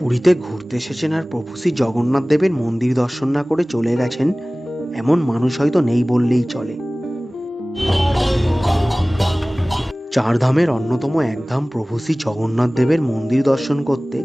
পুরীতে ঘুরতে এসেছেন আর প্রভু শ্রী জগন্নাথ দেবের মন্দির দর্শন না করে চলে গেছেন এমন মানুষ হয়তো নেই বললেই চলে। চার ধামের অন্যতম এক ধাম প্রভু শ্রী জগন্নাথ দেবের মন্দির দর্শন করতে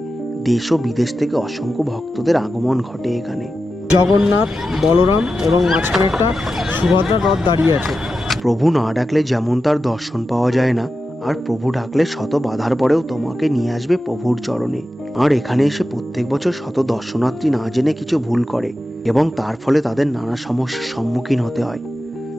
দেশ ও বিদেশ থেকে অসংখ্য ভক্তদের আগমন ঘটে এখানে। জগন্নাথ বলরাম এবং মাঝখানে একটা সুভদ্রা রথ দাঁড়িয়ে আছে। প্রভু না ডাকলে যেমন তার দর্শন পাওয়া যায় না আর প্রভু ডাকলে শত বাধার পরেও তোমাকে নিয়ে আসবে প্রভুর চরণে। আর এখানে এসে প্রত্যেক বছর শত দর্শনার্থী না জেনে কিছু ভুল করে এবং তার ফলে তাদের নানা সমস্যার সম্মুখীন হতে হয়।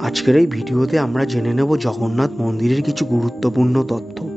আজকের এই ভিডিওতে আমরা জেনে নেব জগন্নাথ মন্দিরের কিছু গুরুত্বপূর্ণ তথ্য।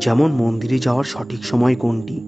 যেমন মন্দিরে যাওয়ার সঠিক সময় কোনটি?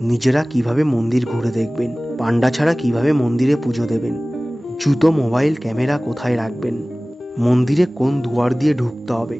নিজেরা কীভাবে মন্দির ঘুরে দেখবেন? পান্ডা ছাড়া কীভাবে মন্দিরে পুজো দেবেন? জুতো, মোবাইল, ক্যামেরা কোথায় রাখবেন? মন্দিরে কোন দুয়ার দিয়ে ঢুকতে হবে?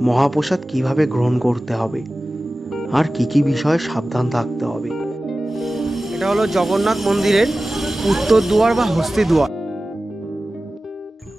মহাপ্রসাদ কীভাবে গ্রহণ করতে হবে? আর কি কি বিষয়ে সাবধান থাকতে হবে? এটা হলো জগন্নাথ মন্দিরের উত্তর দুয়ার বা হস্তি দুয়ার।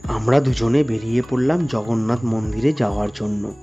আমরা দুজনে বেরিয়ে পড়লাম জগন্নাথ মন্দিরে যাওয়ার জন্য।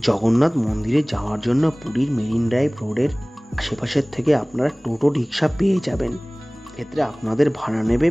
জগন্নাথ মন্দিরে যাওয়ার জন্য পুরীর মেরিন ড্রাইভ রোডের আশেপাশের থেকে আপনারা টোটো রিক্সা পেয়ে যাবেন। এক্ষেত্রে আপনাদের ভাড়া নেবে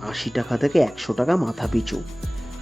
আশি টাকা থেকে একশো টাকা মাথা পিছু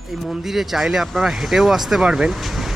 এই মন্দিরে চাইলে আপনারা হেঁটেও আসতে পারবেন।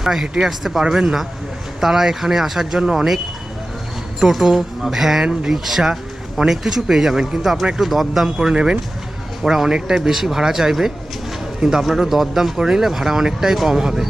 হেঁটে আসতে পারবেন না। তারা এখানে আসার জন্য অনেক টোটো, ভ্যান রিক্সা অনেক কিছু পেয়ে যাবেন। কিন্তু আপনারা একটু দরদাম করে নেবেন। ওরা অনেকটাই বেশি ভাড়া চাইবে। কিন্তু আপনারা একটু দরদাম করে নিলে ভাড়া অনেকটাই কম হবে।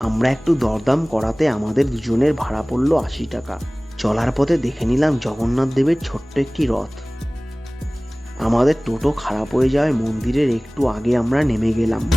আমরা একটু দরদাম করাতে আমাদের দুজনের ভাড়া পড়ল আশি টাকা। চলার পথে দেখে নিলাম জগন্নাথ দেবের ছোট্ট একটি রথ। আমাদের টোটো খারাপ হয়ে যাওয়ায় মন্দিরের একটু আগে আমরা নেমে গেলাম।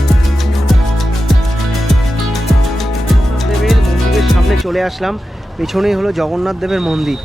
মন্দিরের সামনে চলে আসলাম। পেছনেই হলো জগন্নাথ দেবের মন্দির।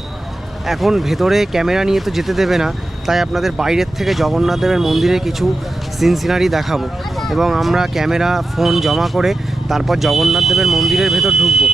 এখন ভেতরে ক্যামেরা নিয়ে তো যেতে দেবে না, তাই আপনাদের বাইরের থেকে জগন্নাথ দেবের মন্দিরে কিছু সিন সিনারি দেখাবো। এবং আমরা ক্যামেরা, ফোন জমা করে তারপর জগন্নাথ দেবের মন্দিরের ভেতর ঢুকবো।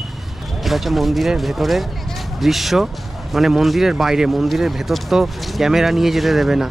এটা হচ্ছে মন্দিরের ভেতরের দৃশ্য। মানে মন্দিরের বাইরে, মন্দিরের ভেতর তো ক্যামেরা নিয়ে যেতে দেবে না।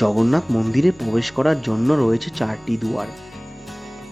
জগন্নাথ মন্দিরে প্রবেশ করার জন্য রয়েছে চারটি দুয়ার।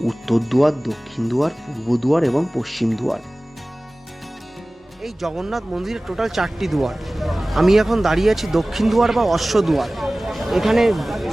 উত্তর দুয়ার, দক্ষিণ দুয়ার, পূর্ব দুয়ার এবং পশ্চিম দুয়ার। এই জগন্নাথ মন্দিরের টোটাল চারটি দুয়ার। আমি এখন দাঁড়িয়ে আছি দক্ষিণ দুয়ার বা অশ্ব দুয়ার। এখানে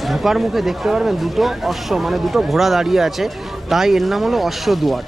ঢোকার মুখে দেখতে পারবেন দুটো অশ্ব মানে দুটো ঘোড়া দাঁড়িয়ে আছে। তাই এর নাম হলো অশ্ব দুয়ার।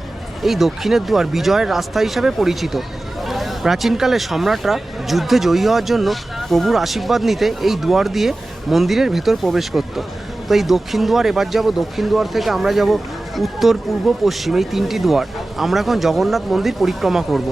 এই দক্ষিণের দুয়ার বিজয়ের রাস্তা হিসাবে পরিচিত। প্রাচীনকালে সম্রাটরা যুদ্ধে জয়ী হওয়ার জন্য প্রভুর আশীর্বাদ নিতে এই দুয়ার দিয়ে মন্দিরের ভেতর প্রবেশ করত। তো এই দক্ষিণ দুয়ার, এবার যাব দক্ষিণ দুয়ার থেকে আমরা যাব উত্তর পূর্ব পশ্চিম এই তিনটি দুয়ার আমরা এখন জগন্নাথ মন্দির পরিক্রমা করব।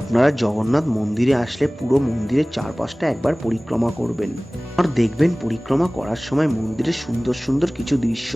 আপনারা জগন্নাথ মন্দিরে আসলে পুরো মন্দিরের চারপাশটা একবার পরিক্রমা করবেন। আর দেখবেন পরিক্রমা করার সময় মন্দিরের সুন্দর সুন্দর কিছু দৃশ্য।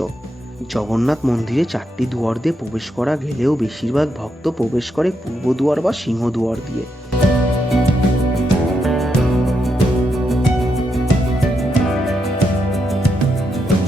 জগন্নাথ মন্দিরে চারটি দুয়ার দিয়ে প্রবেশ করা গেলেও বেশিরভাগ ভক্ত প্রবেশ করে পূর্ব দুয়ার বা সিংহ দুয়ার দিয়ে।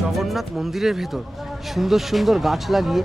জগন্নাথ মন্দিরের ভেতর সুন্দর সুন্দর গাছ লাগিয়ে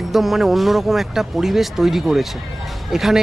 একদম মানে অন্যরকম একটা পরিবেশ তৈরি করেছে। এখানে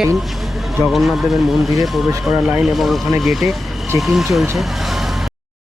জগন্নাথ দেবের মন্দিরে প্রবেশ করার লাইন এবং ওখানে গেটে চেকিং চলছে।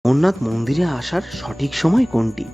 জগন্নাথ মন্দিরে আসার সঠিক সময় কোনটি?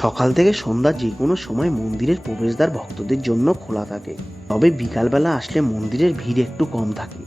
সকাল থেকে সন্ধ্যা যে কোনো সময় মন্দিরের প্রবেশদ্বার ভক্তদের জন্য খোলা থাকে। তবে বিকালবেলা আসলে মন্দিরের ভিড় একটু কম থাকে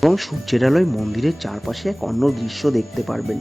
এবং সূর্যের আলোয় মন্দিরের চারপাশে এক অন্য দৃশ্য দেখতে পারবেন।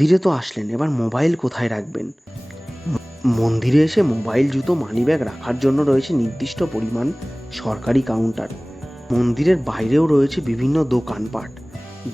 মন্দিরে তো আসলেন, এবার মোবাইল কোথায় রাখবেন? মন্দিরে এসে মোবাইল, জুতো, মানিব্যাগ রাখার জন্য রয়েছে নির্দিষ্ট পরিমাণ সরকারি কাউন্টার। মন্দিরের বাইরেও রয়েছে বিভিন্ন দোকানপাট,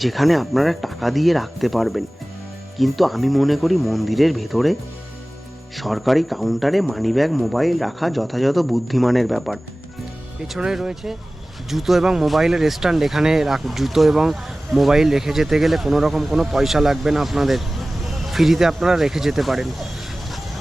যেখানে আপনারা টাকা দিয়ে রাখতে পারবেন। কিন্তু আমি মনে করি মন্দিরের ভেতরে সরকারি কাউন্টারে মানিব্যাগ, মোবাইল রাখা যথাযথ বুদ্ধিমানের ব্যাপার। পেছনে রয়েছে জুতো এবং মোবাইলের স্ট্যান্ড, এখানে জুতো এবং মোবাইল রেখে যেতে গেলে কোনো রকম কোনো পয়সা লাগবে না আপনাদের। ফ্রিতে আপনারা রেখে যেতে পারেন।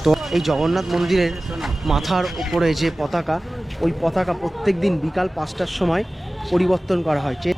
তো এই জগন্নাথ মন্দিরের মাথার উপরে যে পতাকা, ওই পতাকা প্রত্যেক দিন বিকাল পাঁচটার সময় পরিবর্তন করা হয়। যে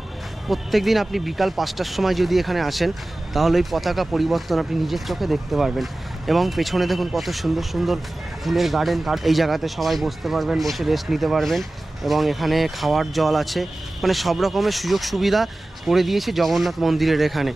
প্রত্যেক দিন আপনি বিকাল পাঁচটার সময় যদি এখানে আসেন, তাহলে ওই পতাকা পরিবর্তন আপনি নিজের চোখে দেখতে পারবেন। এবং পেছনে দেখুন কত সুন্দর সুন্দর ফুলের গার্ডেন কার্ড এই জায়গাতে সবাই বসতে পারবেন, বসে রেস্ট নিতে পারবেন এবং এখানে খাওয়ার জল আছে। মানে সব রকমের সুযোগ সুবিধা করে দিয়েছে জগন্নাথ মন্দিরের এখানে।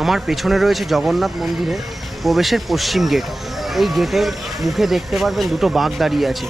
আমার পেছনে রয়েছে জগন্নাথ মন্দিরের প্রবেশের পশ্চিম গেট এই গেটের মুখে দেখতে পারবেন দুটো বাঘ দাঁড়িয়ে আছে।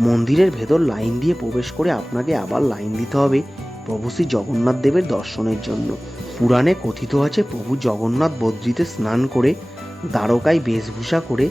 মন্দিরের ভেতর লাইন দিয়ে প্রবেশ করে আপনাকে আবার লাইন দিতে হবে প্রভু শ্রী জগন্নাথ দেবের দর্শনের জন্য। পুরাণে কথিত আছে, প্রভু জগন্নাথ বদ্রীতে স্নান করে, দ্বারকায় বেশভূষা করে,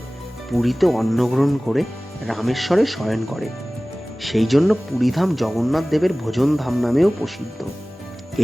পুরীতে অন্নগ্রহণ করে, রামেশ্বরে শয়ন করে। সেই জন্য পুরীধাম জগন্নাথ দেবের ভোজন ধাম নামেও প্রসিদ্ধ।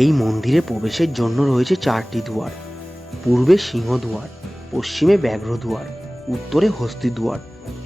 এই মন্দিরে প্রবেশের জন্য রয়েছে চারটি দুয়ার। পূর্বে সিংহদুয়ার পশ্চিমে ব্যাঘ্র দুয়ার উত্তরে হস্তি দুয়ার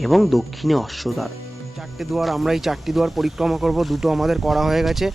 এবং দক্ষিণে অশ্বদ্বার। চারটে দুয়ার আমরা এই চারটি দুয়ার পরিক্রমা করব দুটো আমাদের করা হয়ে গেছে।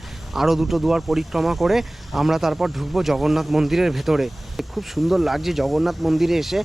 আরও দুটো দুয়ার পরিক্রমা করে আমরা তারপর ঢুকবো জগন্নাথ মন্দিরের ভেতরে। খুব সুন্দর লাগছে জগন্নাথ মন্দিরে এসে।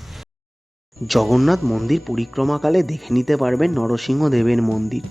জগন্নাথ মন্দির পরিক্রমাকালে দেখে নিতে পারবেন নরসিংহ দেবের মন্দির।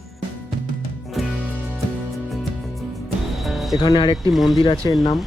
এখানে আরেকটি মন্দির আছে এর নাম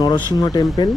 নরসিংহ টেম্পল।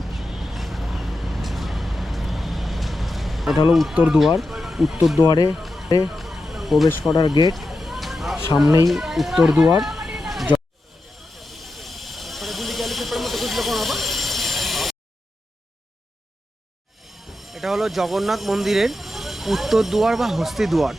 এটা হলো উত্তর দুয়ার। উত্তর দুয়ারে প্রবেশ করার গেট, সামনেই উত্তর দুয়ার। এটা হলো জগন্নাথ মন্দিরের উত্তর দুয়ার বা হস্তি দুয়ার।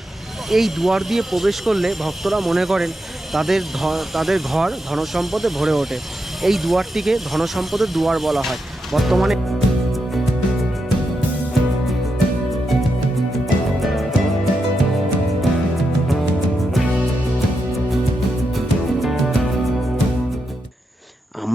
এই দুয়ার দিয়ে প্রবেশ করলে ভক্তরা মনে করেন তাদের তাদের ঘর ধনসম্পদে ভরে ওঠে। এই দুয়ারটিকে ধনসম্পদের দুয়ার বলা হয়। বর্তমানে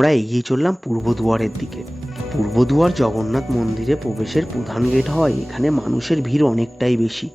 আমরা এগিয়ে চললাম পূর্ব দুয়ারের দিকে। পূর্ব দুয়ার জগন্নাথ মন্দিরে প্রবেশের প্রধান গেট হয় এখানে মানুষের ভিড় অনেকটাই বেশি।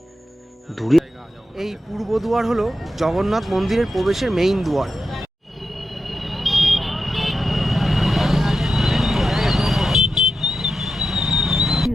দূরে এই পূর্ব দুয়ার হলো জগন্নাথ মন্দিরের প্রবেশের মেইন দুয়ার।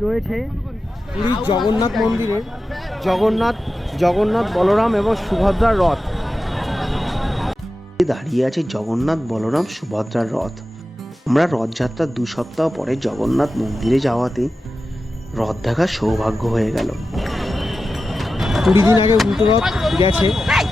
রয়েছে পুরীর জগন্নাথ মন্দিরের জগন্নাথ জগন্নাথ বলরাম এবং সুভদ্রার রথ। দাঁড়িয়ে আছে জগন্নাথ বলরাম সুভদ্রার রথ। আমরা রথযাত্রার দু সপ্তাহ পরে জগন্নাথ মন্দিরে যাওয়াতে রথ দেখার সৌভাগ্য হয়ে গেল। কুড়ি দিন আগে উল্টো রথ গেছে,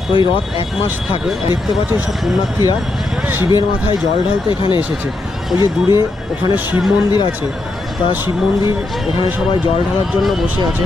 তো এই রথ এক মাস থাকে। দেখতে পাচ্ছেন সব পুণ্যার্থীরা শিবের মাথায় জল ঢালতে এখানে এসেছে। ওই যে দূরে ওখানে শিব মন্দির আছে তারা শিব মন্দির ওখানে সবাই জল ঢালার জন্য বসে আছে।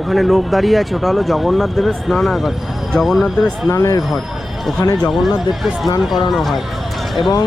ওখানে লোক দাঁড়িয়ে আছে ওটা হলো জগন্নাথ দেবের স্নানাগার জগন্নাথ দেবের স্নানের ঘর। ওখানে জগন্নাথ দেবকে স্নান করানো হয়। এবং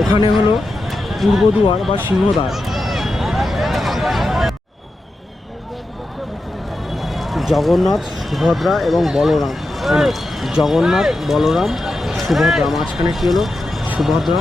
ওখানে হলো পূর্বদুয়ার বা সিংহদ্বার। জগন্নাথ সুভদ্রা এবং বলরাম। জগন্নাথ বলরাম সুভদ্রা মাঝখানে কী হলো? সুভদ্রা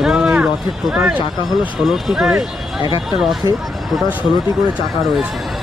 এবং এই রথের টোটাল চাকা হলো ষোলোটি করে এক একটা রথে টোটাল ষোলোটি করে চাকা রয়েছে।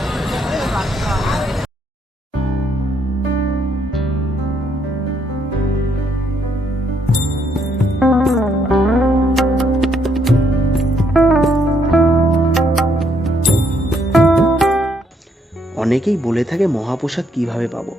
অনেকেই বলে থাকে মহাপ্রসাদ কীভাবে পাবো?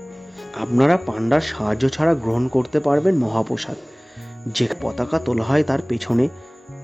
আপনারা পান্ডার সাহায্য ছাড়া গ্রহণ করতে পারবেন মহাপ্রসাদ। যে পতাকা তোলা হয় তার পেছনে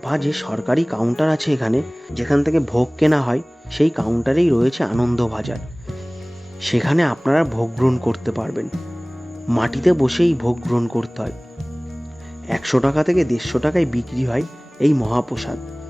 বা যে সরকারি কাউন্টার আছে এখানে, যেখান থেকে ভোগ কেনা হয়, সেই কাউন্টারেই রয়েছে আনন্দ বাজার। সেখানে আপনারা ভোগ গ্রহণ করতে পারবেন। মাটিতে বসেই ভোগ গ্রহণ করতে হয়। একশো টাকা থেকে দেড়শো টাকায় বিক্রি হয় এই মহাপ্রসাদ।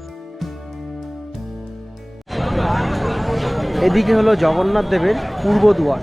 এদিকে হলো জগন্নাথ দেবের পূর্ব দুয়ার,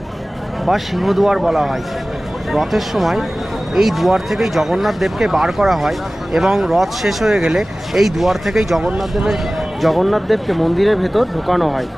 বা সিংহদুয়ার বলা হয়। রথের সময় এই দুয়ার থেকেই জগন্নাথ দেবকে বার করা হয় এবং রথ শেষ হয়ে গেলে এই দুয়ার থেকেই জগন্নাথ দেবের, জগন্নাথ দেবকে মন্দিরের ভেতর ঢোকানো হয়।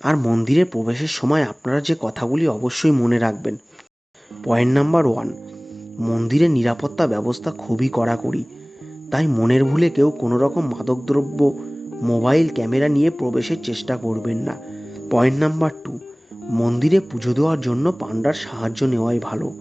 আর মন্দিরে প্রবেশের সময় আপনারা যে কথাগুলি অবশ্যই মনে রাখবেন। পয়েন্ট নাম্বার ওয়ান, মন্দিরের নিরাপত্তা ব্যবস্থা খুবই কড়াকড়ি। তাই মনের ভুলে কেউ কোনো রকম মাদকদ্রব্য মোবাইল ক্যামেরা নিয়ে প্রবেশের চেষ্টা করবেন না। পয়েন্ট নাম্বার টু মন্দিরে পুজো দেওয়ার জন্য পান্ডার সাহায্য নেওয়াই ভালো।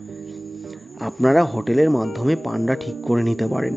আপনারা হোটেলের মাধ্যমে পান্ডা ঠিক করে নিতে পারেন,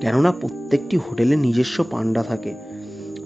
কেননা প্রত্যেকটি হোটেলে নিজস্ব পান্ডা থাকে।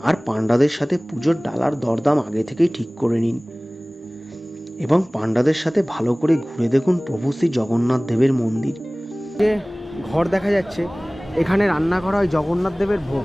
আর পান্ডাদের সাথে পুজোর ডালার দরদাম আগে থেকেই ঠিক করে নিন। এবং পান্ডাদের সাথে ভালো করে ঘুরে দেখুন প্রভু শ্রী জগন্নাথ দেবের মন্দির। যে ঘর দেখা যাচ্ছে, এখানে রান্না করা হয় জগন্নাথ দেবের ভোগ।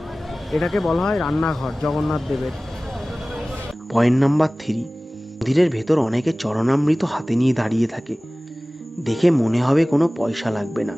এটাকে বলা হয় রান্নাঘর, জগন্নাথ দেবের। পয়েন্ট নাম্বার থ্রি মন্দিরের ভেতর অনেকে চরণামৃত হাতে নিয়ে দাঁড়িয়ে থাকে। দেখে মনে হবে কোনো পয়সা লাগবে না।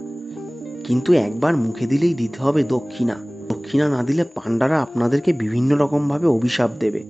কিন্তু একবার মুখে দিলেই দিতে হবে দক্ষিণা। দক্ষিণা না দিলে পাণ্ডারা আপনাদেরকে বিভিন্ন রকমভাবে অভিশাপ দেবে।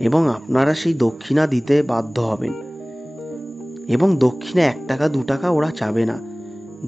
এবং আপনারা সেই দক্ষিণা দিতে বাধ্য হবেন। এবং দক্ষিণা এক টাকা, দু টাকা ওরা চাবে না।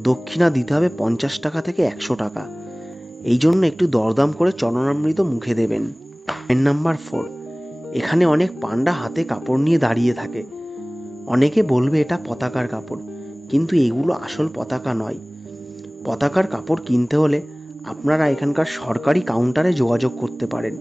দক্ষিণা দিতে হবে পঞ্চাশ টাকা থেকে একশো টাকা। এই জন্য একটু দরদাম করে চরণামৃত মুখে দেবেন। পয়েন্ট নাম্বার ফোর এখানে অনেক পাণ্ডা হাতে কাপড় নিয়ে দাঁড়িয়ে থাকে। অনেকে বলবে এটা পতাকার কাপড়, কিন্তু এগুলো আসল পতাকা নয়। পতাকার কাপড় কিনতে হলে আপনারা এখানকার সরকারি কাউন্টারে যোগাযোগ করতে পারেন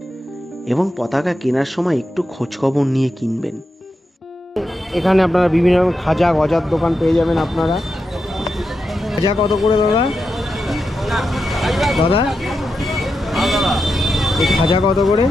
এবং পতাকা কেনার সময় একটু খোঁজখবর নিয়ে কিনবেন। এখানে আপনারা বিভিন্ন রকম খাজা গজার দোকান পেয়ে যাবেন আপনারা। খাজা কত করে দাদা? দাদা? খাজা কত করে?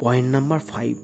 পয়েন্ট নাম্বার ফাইভ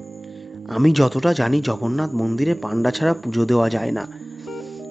আমি যতটা জানি জগন্নাথ মন্দিরে পান্ডা ছাড়া পুজো দেওয়া যায় না।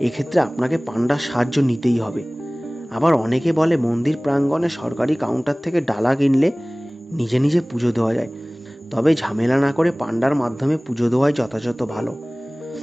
এক্ষেত্রে আপনাকে পান্ডার সাহায্য নিতেই হবে। আবার অনেকে বলে মন্দির প্রাঙ্গণে সরকারি কাউন্টার থেকে ডালা কিনলে নিজে নিজে পুজো দেওয়া যায়। তবে ঝামেলা না করে পান্ডার মাধ্যমে পুজো দেওয়াই যথাযথ ভালো।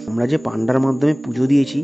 আমরা যে পান্ডার মাধ্যমে পুজো দিয়েছি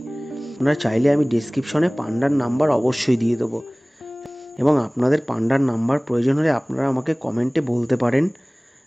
আপনারা চাইলে আমি ডেসক্রিপশনে পান্ডার নাম্বার অবশ্যই দিয়ে দেবো। এবং আপনাদের পান্ডার নাম্বার প্রয়োজন হলে আপনারা আমাকে কমেন্টে বলতে পারেন,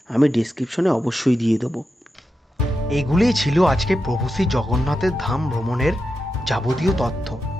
আমি ডেসক্রিপশনে অবশ্যই দিয়ে দেবো। এগুলিই ছিল আজকে প্রভু শ্রী জগন্নাথের ধাম ভ্রমণের যাবতীয় তথ্য।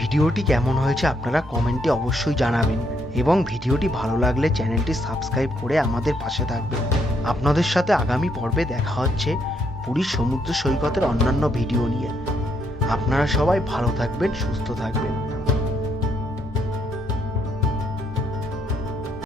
ভিডিওটি কেমন হয়েছে আপনারা কমেন্টে অবশ্যই জানাবেন এবং ভিডিওটি ভালো লাগলে চ্যানেলটি সাবস্ক্রাইব করে আমাদের পাশে থাকবেন। আপনাদের সাথে আগামী পর্বে দেখা হচ্ছে পুরীর সমুদ্র সৈকতের অন্যান্য ভিডিও নিয়ে। আপনারা সবাই ভালো থাকবেন, সুস্থ থাকবেন।